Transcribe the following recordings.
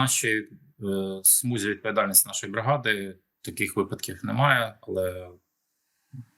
нашій е, смузі відповідальності нашої бригади таких випадків немає, але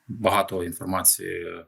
багато інформації е,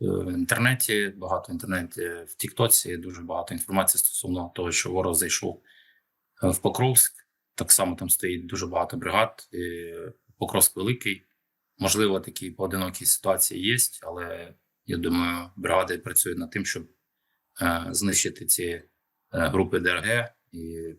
в інтернеті, багато інтернеті в Тіктоці, дуже багато інформації стосовно того, що ворог зайшов е, в Покровськ. Так само там стоїть дуже багато бригад. І Покровськ великий. Можливо, такі поодинокі ситуації є, але я думаю, бригади працюють над тим, щоб знищити ці групи ДРГ і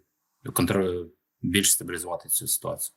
контр... більш стабілізувати цю ситуацію.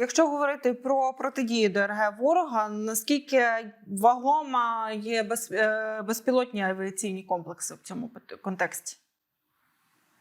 Якщо говорити про протидію ДРГ ворога, наскільки вагома є е, безпілотні авіаційні комплекси в цьому контексті?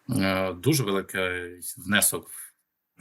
Е, Дуже великий внесок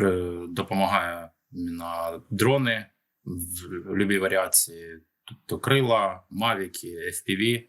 е, допомагає на дрони в будь-якій варіації, тобто крила, мавіки, FPV,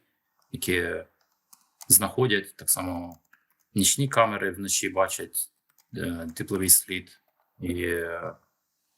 які знаходять так само нічні камери вночі бачать е, тепловий слід і е,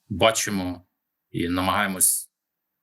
бачимо і намагаємось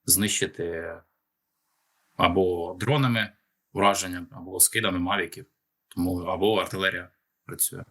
знищити або дронами ураження, або скидами мавіків, тому або артилерія працює.